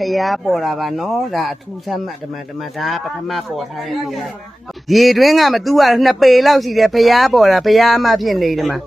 ဖျားပေါ်တာပါနော်ဒါအထူးဆမ်းမဓမ္မဓမ္မဒါပထမပေါ်ထားတဲ့ဖျားရေတွင်းကမသူကနှစ်ပေလောက်ရှိတယ်ဖျားပေါ်တာဖျားအမဖြစ်နေတယ်မှာ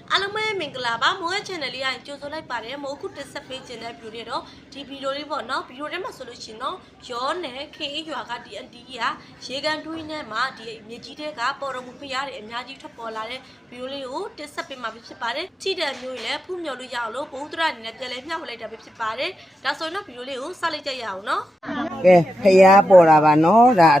အားလုံးပဲမင်္ဂလာပါမိုးရဲ့ channel လေးကကြိုဆိုလိုက်ပါတယ်မိုးခုတက်ဆက်ပေးခြင်းတဲ့ video တွေတော့ဒီ video လေးပေါ့နော် video ထဲမှာဆိုလို့ရှိရင်တော့ရောနဲ့ KA ရွာကဒီအန်တီကြီးကရေကန်တွင်းနဲ့မှာဒီမြေကြီးတဲ့ကပေါ်တော်မူဖရားတွေအများကြီးထွက်ပေါ်လာတဲ့ video လေးကိုတက်ဆက်ပေးမှာဖြစ်ပါတယ်ချီတဲ့မျိုးကြီးလည်းဖူးမြော်လို့ရအောင်လို့ဘုံဒရအနေနဲ့ပြန်လဲမျှဝေလိုက်တာပဲဖြစ်ပါတယ်ဒါဆိုရင်တော့ video လေးကိုစလိုက်ကြရအောင်နော် ကဲဖျားပေါ်တာပါနော်ဒါအ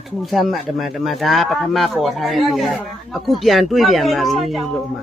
ထူးဆမ်းမဓမ္မဓမ္မဒါပထမပေါ်ထားတဲ့ဖျားအခုပြန်တွေ့ပြန်ပါပြီလို့မှ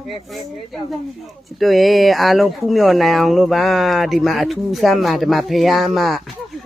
တို့ရဲ့အားလုံးဖူးမြော်နိုင်အောင်လို့ပါဒီမှာအထူးဆမ်းမဓမ္မဖျားအမ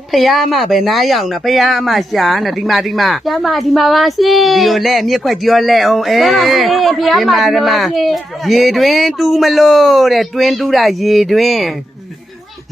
ဖျားအမပဲနားရောက်တာဖျားအမရှာနေဒီမှာဒီမှာကျမဒီမှာပါရှင်ဒီကိုလက်အမြစ်ခွက်ဒီရောလက်အောင်အဲဘယ်မှာလဲဘုရားမှာဒီမှာရှင်ရေတွင်းတူးမလို့တဲ့တွင်းတူးတာရေတွင်း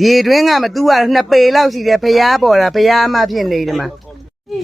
ရေတွင်းကမသူကနှစ်ပေလောက်ရှိတယ်ဖျားပေါ်တာဖျားအမဖြစ်နေတယ်မှာ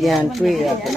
ပြန်တွေ့ရဒီ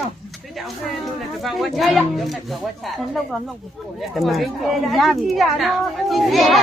မှာရပြီရတော့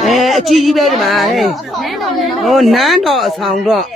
အဲအကြီးကြီးပဲဒီမှာဟဲ့ဟိုနန်းတော်အဆောင်တော့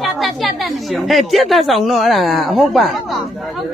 ပြတ်တက်ပြတ်တက်နေဟဲ့ပြတ်သက်ဆောင်တော့အဲ့ဒါအဟုတ်ပါ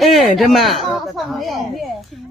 အဲဒီမှာ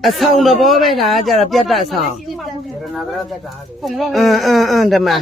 အဆောင်တဘောပဲဒါကကြတော့ပြတ်သက်ဆောင်အင်းအင်းအင်းဒီမှာ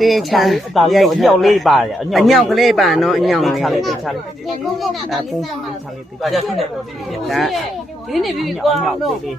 တေးချာဒါရိုလေးက်အညောက်လေးပါတယ်အညောအက်ညောက်ကလေးပါနော်အညောက်ချာလေးလေးချာလေးဒါပူချာလေးဒါကြည့်နေလို့ဒီဒါဒီနေပြီအညောက်အညောက်သေးလေး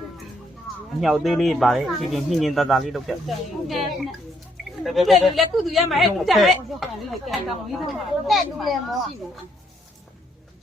အညောက်သေးလေးပါတယ်ဒီပြင်မြင့်မြင့်တတလေးလုပ်ပြ လက်ကုသူရမှာဟဲ့ကုကြဟဲ့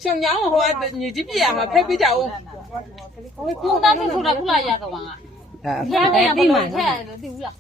ရှင်ညောင်းဟိုညကြီးပြရမှာဖက်ပြကြအောင်ခုသားကခုလာခုလာရတော့ပါဒါငါရတယ်ဒီမှာထက်သိဘူးလား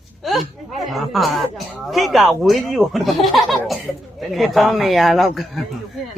ခိကဝေးကြီးကိုခေတ်ပေါင်း200လောက်က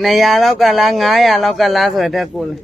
200လောက်ကလား900လောက်ကလားဆိုတဲ့ကိုလေ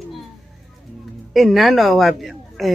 အေးနန်းတော်ဟာအဲ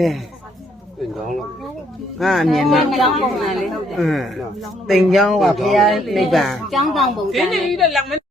တင်ကြောင်းလောက် ငါအမြင်နဲ့ကျောင်းပုံစံလေးအင်းတင်ကြောင်းကဘုရားနိဗ္ဗာန်ကျောင်းဆောင်ပုံစံလေး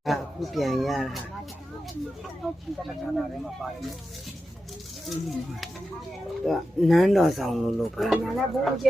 အခုပြန်ရတာ ဒါနန်းတော်ဆောင်လို့လို့ပါဘဝတ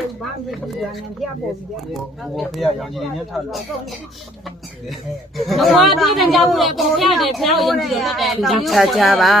ည်တဲ့ကြောင်းလေးပုံပြတယ်ဖျောင်းရင်ကြည့်ရတယ်လူချာချာပါ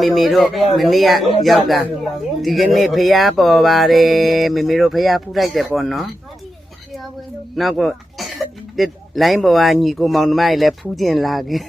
မိမိတို့မနေ့ကရောက်တာဒီကနေ့ဖះပေါ်ပါတယ်မိမိတို့ဖះဖူးလိုက်တယ်ပေါ့နော်နောက်ကလိုင်းပေါ်ကညီကိုမောင်နှမတွေလည်းဖူးကျင်လာခဲ့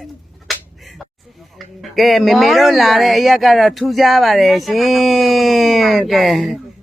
ကဲမိမိတို့လာတဲ့အရက်ကတော့ထူးခြားပါတယ်ရှင်ကဲ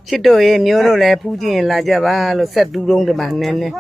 ချစ်တို့ရဲ့မျိုးတို့လည်းဖူးကျင်လာကြပါလို့ဆက်တူးတုံးတမနဲ့နဲ့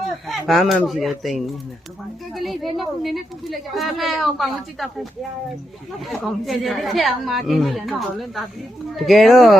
ဘာမှမရှိတော့တိမ်နေလားကလေးဘယ်နဲ့ခုနေနေခုပြလိုက်ကြပါမယ်အောင်ကောင်းကြည့်တာဖက်ကောင်းကြည့်တယ်ဖက်အောင်မကြည့်နေတယ်နော်လင်းတာတကယ်တော့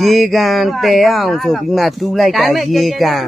ရေကန်တဲအောင်ဆိုပြီးမှတူးလိုက်တာရေကန်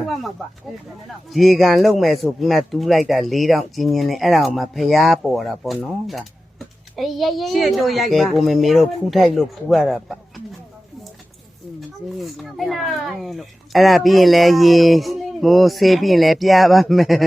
ရေကန်လုံမယ်ဆိုပြီးမှတူးလိုက်တာ၄တောင်ကျင်းချင်းနဲ့အဲ့ဒါအောင်မှဖျားပေါ်တာပေါ့နော်ဒါ အေးရရရတို့ရိုက်ကဲကိုမေမေတို့ဖူးထိုက်လို့ဖူးရတာပါအဲ့ဒါပြီးရင်လည်းရေမိုးဆေးပြီးရင်လည်းပြပါမယ်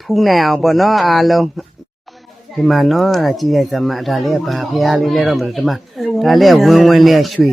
ဖူးနိုင်အောင်ပေါ့နော်အားလုံး ဒီမှာနော်အဲ့ဒါကြည့်ရစမ်းမဒါလေးကဘာဖျားလေးလဲတော့မလို့ဒီမှာဒါလေးကဝင်းဝင်းလေးကရွှေ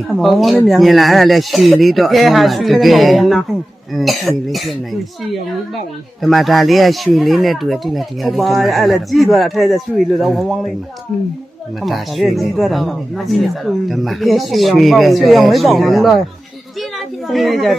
မြင်လားအဲ့ဒါလေးရွှေလေးတော့အဲ့ဒါတကယ်နော်အင်းရွှေလေးဖြစ်နိုင်တယ်ရှိအောင်လို့ပေါ့လေဒီမှာဒါလေးကရွှေလေးနဲ့တူတယ်တိလာဒီဟာလေးပါအဲ့လေကြီးသွားတာထဲကျရွှေလို့တော့ဝဝန်းလေးဒီမှာဒါရွှေကြီးလေးသွားတာနော်ဒီမှာရွှေရွှေပဲရွှေအောင်လေးပေါ့နော်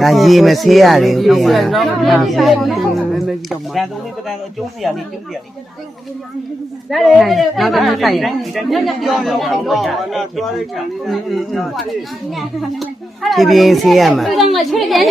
ဒါရေမဆေးရတယ်ဦးပြန်မမေကြီးတော့မှာဒါသုံးလေးတကန်အကျုံးစရာလေးကျုံးစရာလေးနောက်တော့ဆိုင်ရဒီတိုင်းပြောတော့တော့ရတယ်အဲ့ဒီဖြည်းဖြည်းဆေးရမှာတော့ငါချွေးတယ်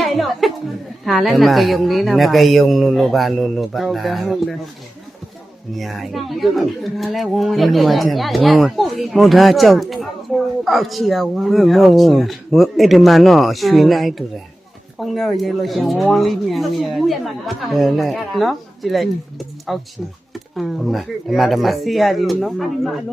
ဒါလည်းငကယုံလေးလားငကယုံလို့လို့ပါလို့လို့ပါဟုတ်တယ်ဟုတ်တယ် ညာရီဒါလည်းဝန်းဝန်းဘယ်လိုမှချက်ဘုံမဟုတ်တာကြောက်အောက်ချီအောင်ဝန်းမဟုတ်ဘူးအဲ့ဒီမှာတော့ရွှေနဲ့အဲ့တူတယ်ဖုန်းထဲရေးလို့ရှင်ဝဝန်းလေးမြန်နေရတယ်ဘယ်နဲ့နော်ကြည့်လိုက်အောက်ချီအင်းဒီမှာဒီမှာဒီမှာစီရည်နော်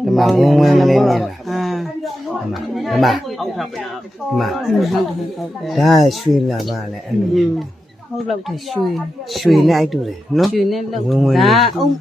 ဒီမှာဝင်းဝင်းလေးမြင်လားအင်းဒီမှာဒီမှာအောက်ထပ်ပနာဒီမှာဒါရွှေလာပါလေအဲ့လိုဟုတ်တော့တယ်ရွှေရွှေနဲ့အဲ့တူတယ်နော်ရွှေနဲ့လောက်ဝင်းဝင်းလေးဒါအုံး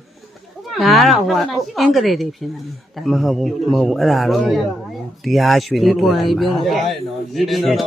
ဒါကတော့ဟိုကအင်္ဂလိပ်တွေဖြစ်နေတယ်မဟုတ်ဘူးမဟုတ်ဘူးအဲ့ဒါတော့မဟုတ်ဘူးတရားရွှေနဲ့တွေ့တယ်ပြောတာညီဒီနဲ့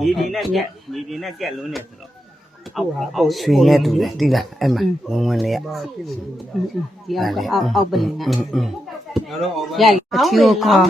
ညီဒီနဲ့ကက်ညီဒီနဲ့ကက်လုံးနဲ့ဆိုတော့အောက်ရွှေနဲ့တူတယ်တိလားအဲ့မှာဝင်ဝင်လေးကဒီအောက်အောက်ပလင်ကရိုက်အချိုးခေါင်း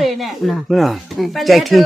နော်နော်ကြိုက်ထီး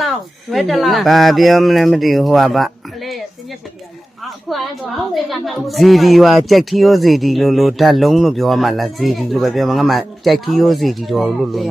ဝဲတလောက်ဘာပြောမလဲမသိဘူးဟိုကပါအလဲစင်းရက်စရာ အခုအဲ့တော့ဟုတ်တယ်ကနှလုံးဇီဒီဟာကြိုက်ထီရောဇီဒီလို့လို့ဓာတ်လုံးလို့ပြောရမှာလားဇီဒီလို့ပဲပြောမှာငါမှကြိုက်ထီရောဇီဒီတော်လို့လို့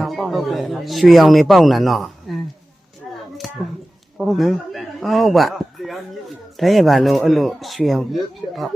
ရွှေရောင်နေပေါက်နေတော့အင်းဟုတ်နော်ဟုတ်ပါဒါရပါလို့အဲ့လိုရွှေရောင်ပေါက်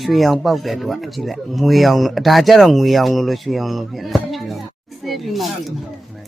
ရွှေရောင်ပေါက်တယ်သူကကြည့်လိုက်ငွေရောင်လို့ဒါကြတော့ငွေရောင်လို့လို့ရွှေရောင်လို့ဖြစ်နေတာရွှေရောင်စေးပြီးမှပြီ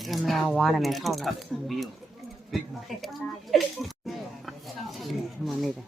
ကင်မရာဝါနာမယ်ထောက်လိုက် မနေတယ်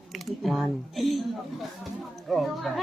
ဝါနေ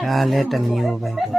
ဒါလည်းတစ်မျိုးပဲပေါ့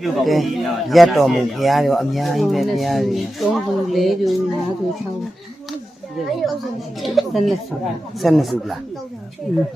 ပြုတ်ကောင်းကဲကြီးနော်ရက်တော်မူဘုရားရောအများကြီးပဲဘုရားကြီးသုံးခုလေးခုနားခု၆ခုတနစ်စုဆက်နှစ်စုလားလေး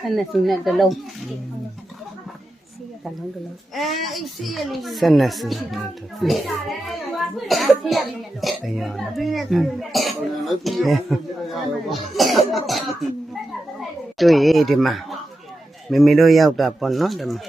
တနစ်စုနဲ့တလုံး တလုံးတလုံးဆက်နှစ်စုတရားတို့ရေဒီမှာမမေတို့ရောက်တာပေါ့နော်ဒီမှာ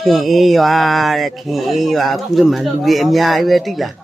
ခင်အေးရွာတဲ့ခင်အေးရွာအခုဒီမှာလူတွေအများကြီးပဲတိလား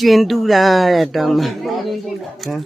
ကျွင်းတူးတာတဲ့တော့မှာဟမ်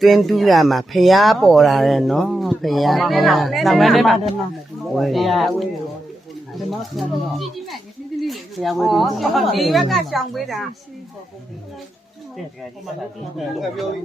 တွင်းတူးတာမှာဖျားပေါ်တာတဲ့နော်ဖျားဖျားနောက်မနေ့မှတည်းမှဝဲတရားဝေးတရားဝေးဒီဘက်ကရှောင်ပေးတာ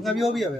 ဖျားပဲ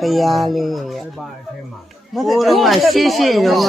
ဖျားလေးရဘိုးတော့ကရှေ့ရှေ့တော့က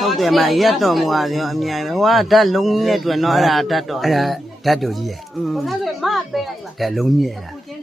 ဟုတ်တယ်မရက်တော်မူပါရောအများကြီးပဲဟိုကဓာတ်လုံးကြီးနဲ့တွေ့နော်အဲ့ဒါဓာတ်တော်အဲ့ဒါဓာတ်တူကြီးရဲ့อืมဓာတ်လုံးကြီးရဲ့လားခင်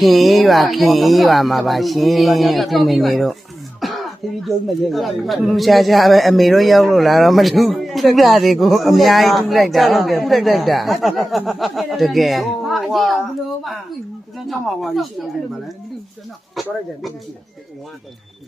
အေးရွာခင်အေးရွာမှာပါရှင်အခုမေမေတို့လူချာချာပဲအမေတို့ရောက်လို့လာတော့မလူတူတာတွေကိုအများကြီးတူလိုက်တာဟုတ်ကဲ့ဖက်လိုက်တာတကယ်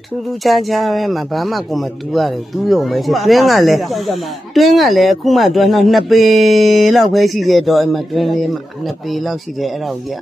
ထူးထူးခြားခြားပဲမှာဘာမှကိုမတူရတယ်တူးရုံပဲရှိတွင်းကလည်းတွင်းကလည်းအခုမှတွင်းတော့နှစ်ပေလောက်ပဲရှိတဲ့တော့အဲ့မှာတွင်းလေးမှာနှစ်ပေလောက်ရှိတယ်အဲ့ဒါကိုရ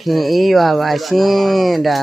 ခင်အေးရွာပါရှင်ဒါ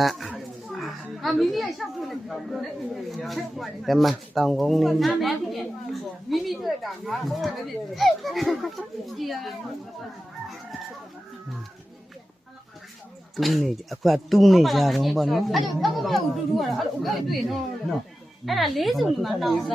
အမီမီရှောက်ထု တ်တယ်ဓမ္မတောင်ကုန်းလေးမိမိတွေ့တာငါဟိုလည်းတူးနေကြအခုကတူးနေကြတော့ဗောနော်အဲ့ ဒါလေးစုမှာတော့စ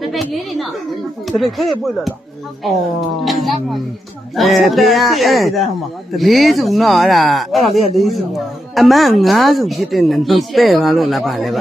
တပိတ်လေးတွေနော်အဲဖေကအဲလေးစုနော်အဲ့ဒါအဲ့ဒါလေးကလေးစုအမန်ငါးစုဖြစ်တဲ့နဲ့ပဲ့သွားလို့လားပါလဲပါ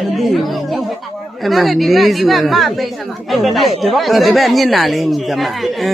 အမန်လေးစုလားအဲ့ဒီဘက်မျက်နှာလေးမြည်သမားအဲ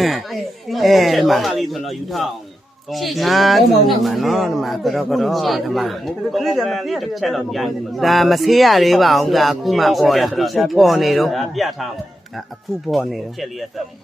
အဲဒီမှာပါလေးဆိုတော့ယူထားအောင် ကောင်းငါးစုဒီမှာနော်ဒီမှာကတော့ကတော့ဒီမှာမဟုတ်ဘူးကောင်းလေးတစ်ချက်တော့ပြန်နေမှာဒါမဆေးရသေးပါအောင်ဒါအခုမှပေါ်တာအခုပေါ်နေတော့ဒါပြထားမှာဒါအခုပေါ်နေတော့ချက်လေးရဆက်မယ်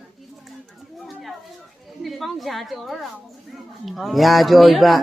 နှစ်ပေါင်းကြာကြော်တော့ တာညာကျော်ပြီပါ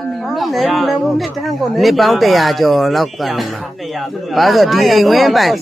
နှစ်ပေါင်း100ကျော်လောက်ကနေမှာ200ဘူးဘာလို့ဆိုဒီအိမ်ဝင်းပိုင်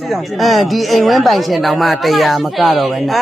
အဲဒီအိမ်ဝင်းပိုင်ရှင်တောင်မှ100မကတော့ပဲနဲ့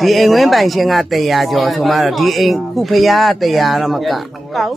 ဒီအိမ်ဝင်းပိုင်ရှင်က100ကျော်ဆိုမှတော့ဒီအိမ်ခုဖရားက100တော့မကရတယ်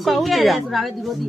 ဆိုတာပဲသူတို့သိ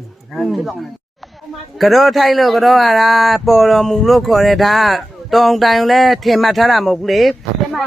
ကတော့ထိုက်လို့ကတော့ဟာလားပေါ်တော်မူလို့ခေါ်တယ်ဒါကတောင်တိုင်လဲထင်မှတ်ထားတာမဟုတ်ဘူးလေ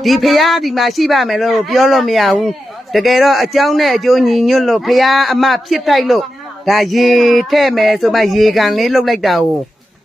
ဒီဖရားဒီမှာရှိပါမယ်လို့ပြောလို့မရဘူး တကယ်တော့အကြောင်းနဲ့အကျိုးညီညွတ်လို့ဖရာအမဖြစ်ထိုက်လို့ဒါရေထဲ့မယ်ဆိုမှရေကန်လေးလှုပ်လိုက်တာကို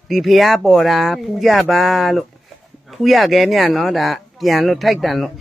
ဒီဖရာပေါ်တာဖူးကြပါလို့ဖူးရခဲ့မြနော်ဒါပြန်လို့ထိုက်တန်လို့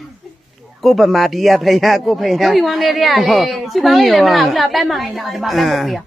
ကိုဗမာပြည်ကဖရာကိုဖရာတို့ဒီဝန်လေးတွေကလေရှူကောင်းလေးလည်းမလားလားပန်းမနေတာဒီမှာပန်းပုတ်ပြရ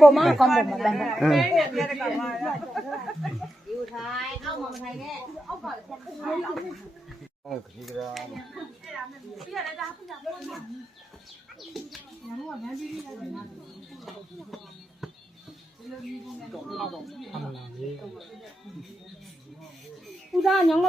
ပေါ်မှာကောင်းပေါ်မှာပန်းပါဒီထိုင်အောက်မှာမထိုင်နဲ့အောက်ကလည်း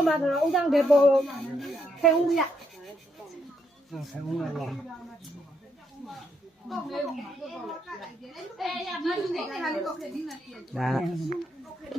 မှာဆိုတော့ဦးသားဒေပေါ်ခဲဦးရ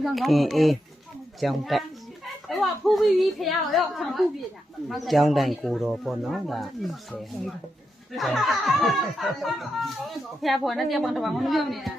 ဒါခင်အေးကြောင်းတက် ဟိုကဖူးပြီးပြီးဖះတော့ဆံဖူးပြေတာကြောင်းတိုင်ကိုတော်ပေါ့နော်ဒါဆယ်ဖះပေါ်နဲ့ပြပေါ်တော့ဘာမှမပြောနေတာ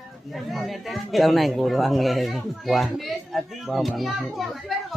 ကြောင်းတိုင်ကိုတော်အငယ်ဝါဝါမမဟုတ်နောက်ထပ်မတွေ့တော့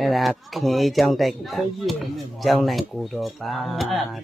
အဲ့ဒါခင်အေးကြောင်းတိုက်ကကြောင်းတိုင်ကိုတော်ပါ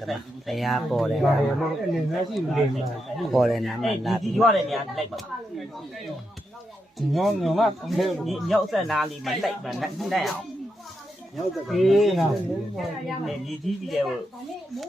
တမတရားပေါ်တယ်ပေါ်တယ်နာမအဲ့ဒီလာဒီပြီးရွာတဲ့နေရာလိုက်ပါညောင်းညောင်းမအမေဒီညောက်ဆက်နားလေးမလိုက်ပါနဲ့နဲ့အောင် အေးနော်ဒီဒီကြီးကြီးတဲ့ဟို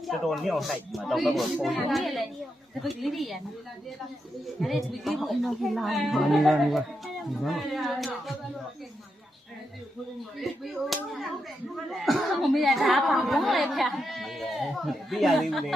တော်တော်လင်းအောင်လိုက်မှာတော့ဘက်ကိုဖုန်းဒီလေတပိတ်လေးတွေရနော်အဲ့ဒီတပိတ်လေးပေါ်တော့လာနေပါနေပါမမရတာပါဘောလေဖះပြရလေးလေ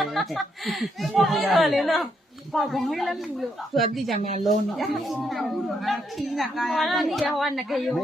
ဟုတ်လေနော်ဘာဘုံလေးလည်းမလို့သူကတိကြမယ်လုံးနေဟောတော့ဒီဟောနကယော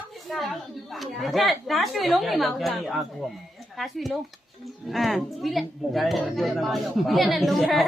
ဒါဒါရွှေလုံးနေမှာဦးကြာသားကြီးအားကိုးမှာဒါရွှေလုံးအဲပြီးလက်ဒါလည်းပြောသားမှာပြီးလက်နဲ့လုံးထား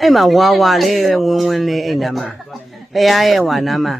အဲ့မှာဝါဝါလေးဝင်းဝင်းလေးအဲ့နာမှာဖះရဲ့ဝါနာမှာ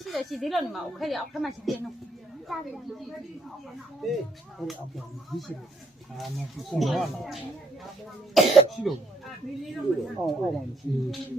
ရှိတယ်ရှိသေးလို့နေမှာဦးခဲရအောက်ထပ်မှာရှိသေးနော်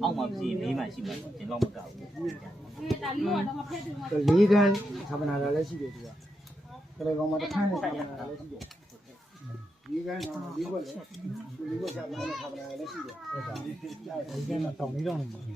အောက်မှာပြည်လေးမှရှိမှာဒီလောက်မကောက်ဘူးလေးကန်းသာပနာတာလည်းရှိတယ်သူကကလေးကောင်မတစ်ခါနဲ့သာပနာတာလည်းရှိတယ်လေးကန်းလေးဘက်လေလေးဘက်သာပနာသာပနာလည်းရှိတယ်ဟုတ်ကဲ့လေးကန်းတော့တောင်းနေတော့နေမှာဟု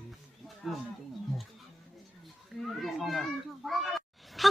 တ်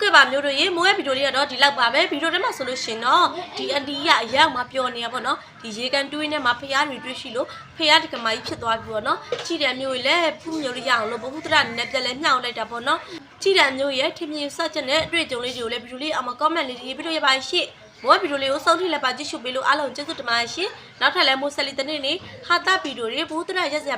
ကဲ့ပါမျိုးတို့ရေမိုးရဲ့ဗီဒီယိုလေးကတော့ဒီလောက်ပါပဲဗီဒီယိုထဲမှာဆိုလို့ရှင်တော့ဒီအန်တီကအရောက်မှာပျော်နေရပါတော့ဒီရေကန်တွေးနဲ့မှာဖះတွေတွေ့ရှိလို့ဖះဒီကမာကြီးဖြစ်သွားပြီပေါ့နော်ကြည်တယ်မျိုးကြီးလည်းဖူးမျိုးလေးရအောင်လို့ဘဟုတရအနေနဲ့ပြန်လဲမျှောင်းလိုက်တာပေါ့နော်ကြည်တယ်မျိုးရဲ့ထင်မြင်စချက်နဲ့အတွေ့အကြုံလေးတွေကိုလည်းဗီဒီယိုလေးအောက်မှာ comment လေးရေးပြီးတော့ရပါရှိ မိုးဗီဒီယိုလေးကိုစောင့်ထိလည်းပါကြည့်ရှုပေးလို့အားလုံးကျေးဇူးတင်ပါတယ်ရှင်နောက်ထပ်လည်းမိုးဆက်လီတနေ့နေ့ဟာတာဗီဒီယိုတွေဘဟုတရရက်စရာ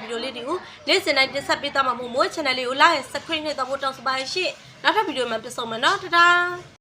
ဗီဒီယိုလေးတွေကိုနေ့စဉ်တိုင်းတင်ဆက်ပေးသွားမှာမို့မိုး channel လေးကို like and subscribe နဲ့တော့ပို့တောင်းစပါရှင်နောက်ထပ်ဗီဒီယိုမှာပြန်ဆုံမယ်နော်တဒါ